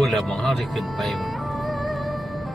พูดแล้วมองเข้าที่ขึ้นไป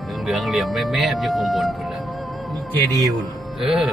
เหลืองเหลืองๆเหลี่ยมแม่แม่ๆอยู่ข้างบนพุ่นละมีเจดีย์อุ่นเออ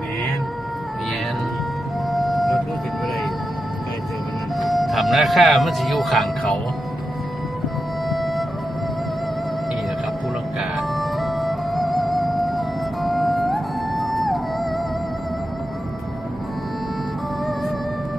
แมนเนียนรถรถติดอะไรใกล้เจอมันนั้นทำหน้าค่ามันจะอยู่ข้างเขา นี่นะครับผู้ลังกา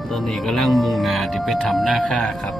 ตอนนี้กำลังมุ่งหน้าที่ไปทำหน้าค่าครับ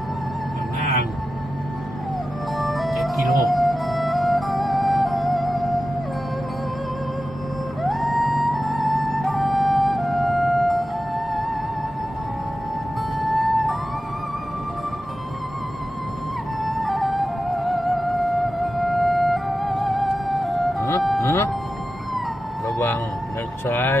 ระวังด้ยวซ้าย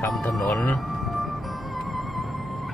ทำถนน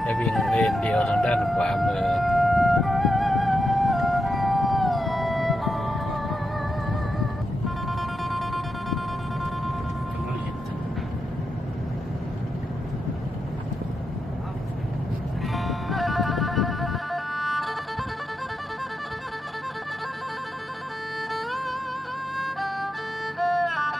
ให้วิ่งเลนเดียวทางด้านขวามือ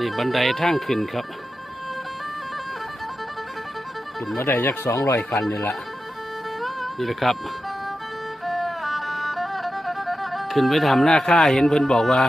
นี่บันไดทางขึ้นครับ ขึ้นมาได้ยักสองร้อยคันนี่แหละนี่แหละครับ ขึ้นไปทำหน้าค่าเห็นเพิ่อนบอกว่า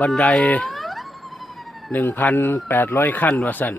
บันไดหนึ่งพันแปดร้อยขั้นว่าสั่น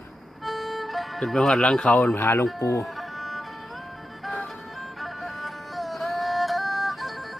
ขึ้นไปหอดหลังเขาหาหลวงปู่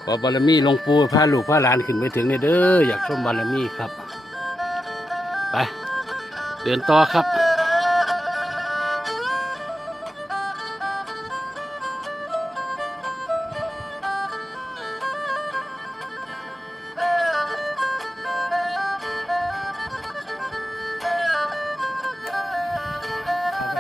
ขอบารมีหลวงปู่พาลูกพาหลานขึ้นไปถึงนี่เด้ออยากชมบารมีครับ ไป เดินต่อครับ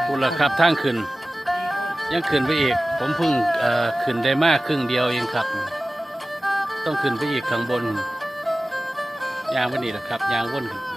พูดแล้วครับทางขึ้น ยังขึ้นไปอีก ผมเพิ่งเอ่อขึ้นได้มากครึ่งเดียวเองครับ ต้องขึ้นไปอีกข้างบนยางวันนี้แหละครับ ยางวนขึ้น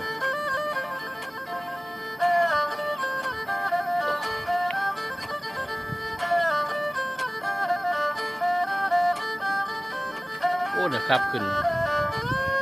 นะครับขึ้น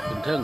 ขึ้นเทิง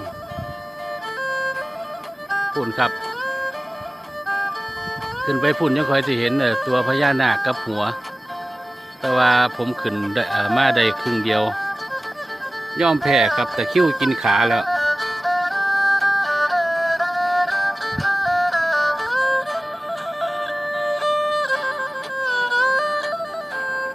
พุ่นครับ ขึ้นไปพุ่นยังคอยที่เห็นตัวพญานาคกับหัว แต่ว่าผมขึ้นได้เอ่อมาได้ครึ่งเดียว ย่อมแพ้ครับแต่คิ้วกินขาแล้ว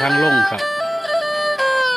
ทางลงครับ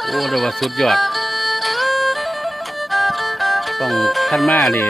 โอ้เรียกว่าสุดยอด ต้องขั้นมาเนี่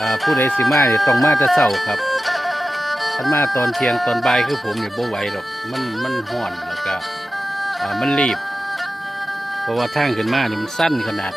อ่าผู้ใดสิมาเนี่ต้องมาแต่เช้าครับขั้นมาตอนเที่ยงตอนบ่ายคือผมเนี่ยโบไหวหรอกมันมันห้อนแล้วก็มันรีบ เพราะว่าทางขึ้นมาเนี่มันสั้นขนาด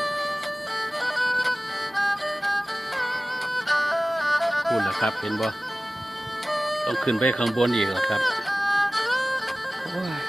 พูดแล้วครับเห็นบ่ต้องขึ้นไปข้างบนอีกแล้วครับ โอ้ย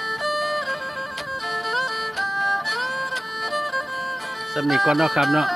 สำนีก่อนเนาะครับเนาะ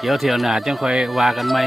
เดี๋ยวเที่ยวหน้าจังค่อยว่ากันไหม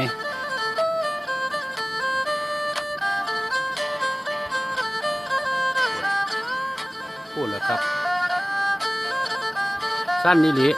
พูดแล้วครับ สั้นนี่หลี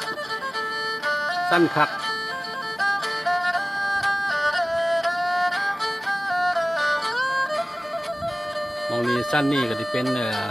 สั้นคักมองนี้สั้นนี่ก็ที่เป็นเอ่อ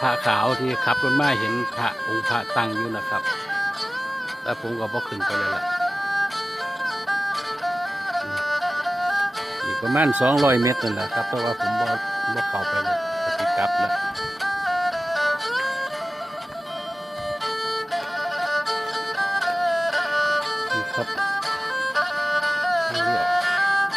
พระขาวที่ขับรถมาเห็นพระองค์พระตั้งอยู่นะครับ แต่ผมก็บอกขึ้นไปเลยล่ะอีกประมาณสองร้อยเมตรนั่นแหละครับเพราะว่าผมบอกว่าเข้าไปเลยปฏิกลับแล้ว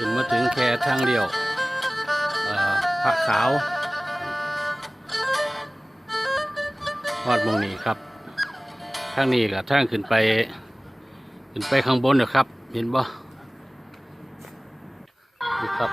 ถึงมาถึงแค่ทางเลี้ยวพระขาวฮอดมงนี้ครับทางนี้กับทางขึ้นไป ขึ้นไปข้างบนนะครับ เห็นบ่นี่ครับ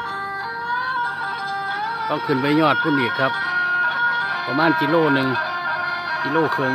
ต้องขึ้นไปยอดพุ่นอีกครับ ประมาณกิโลหนึ่งกิโลครึ่ง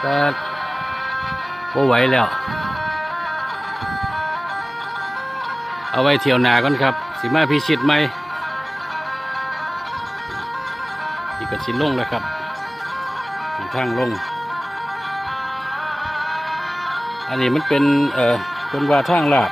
แต่บ่ไหวแล้ว เอาไว้เที่ยวหนาก่อนครับ สิมาพิชิตไหมนี่ก็ชินลงแล้วครับทางลง อันนี้มันเป็นเอ่อเป็นว่าทางลาด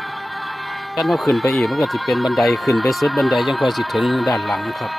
กันเราขึ้นไปอีกมันก็จะเป็นบันไดขึ้นไปสุดบันไดยังค่อยสิถึงด้านหลังครับ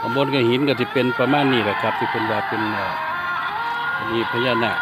ข้างบนก็หินก็จะเป็นประมาณนี้แหละครับ ที่เป็นว่าเป็น เอ่ออันนี้พญานาค